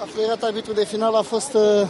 A fluierat arbitrul de final, a fost uh,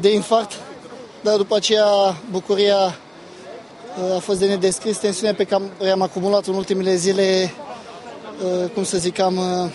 de infart, dar după aceea bucuria uh, a fost de nedescris. Tensiunea pe care am acumulat în ultimele zile, uh, cum să zic, am, uh,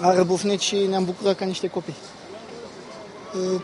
a răbufnit și ne-am bucurat ca niște copii. Uh,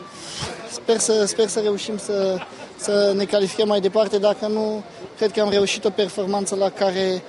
sper, să, sper să reușim să, să ne calificăm mai departe, dacă nu, cred că am reușit o performanță la care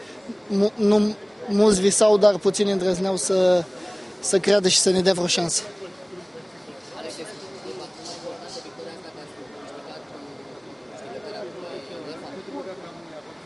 mu- nu mulți visau, dar puțini îndrăzneau să, să creadă și să ne dea vreo șansă.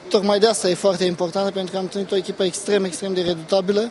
Tocmai de asta e foarte importantă, pentru că am întâlnit o echipă extrem, extrem de redutabilă,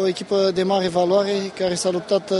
o echipă de mare valoare, care s-a luptat uh,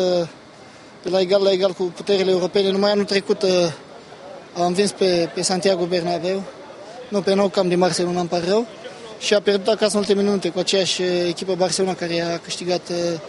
de la egal la egal cu puterile europene. Numai anul trecut uh, am învins pe, pe Santiago Bernabeu, nu pe Nou Camp din Barcelona, îmi pare rău, și a pierdut acasă în ultime minute cu aceeași echipă Barcelona care a câștigat uh,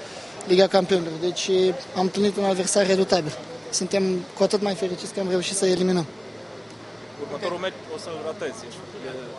Liga Campionilor. Deci am întâlnit un adversar redutabil. Suntem cu atât mai fericiți că am reușit să eliminăm. Următorul meci o să-l ratezi.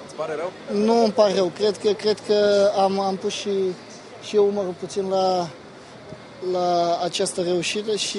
Îți pare rău? Nu îmi pare rău. Cred că, cred că am, am pus și, și eu umărul puțin la, la această reușită și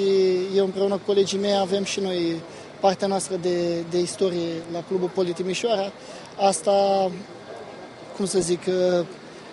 eu împreună cu colegii mei avem și noi partea noastră de, de istorie la Clubul Poliț Timișoara. Asta, cum să zic,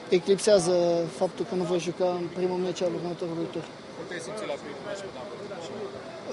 eclipsează faptul că nu voi juca în primul meci al următorului tur. Cum te-ai simțit la primul meci cu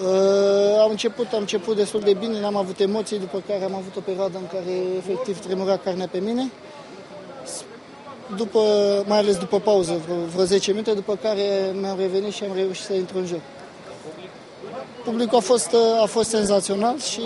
Uh, am început, am început destul de bine, n-am avut emoții, după care am avut o perioadă în care efectiv tremura carnea pe mine. După, mai ales după pauză, vreo, vreo 10 minute, după care mi-am revenit și am reușit să intru în joc. Publicul a fost, a fost senzațional și,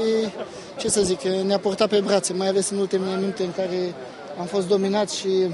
ce să zic, ne-a portat pe brațe, mai ales în ultimele minute în care am fost dominat și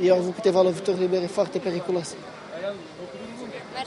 ei au avut câteva lovituri libere foarte periculoase.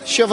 Și eu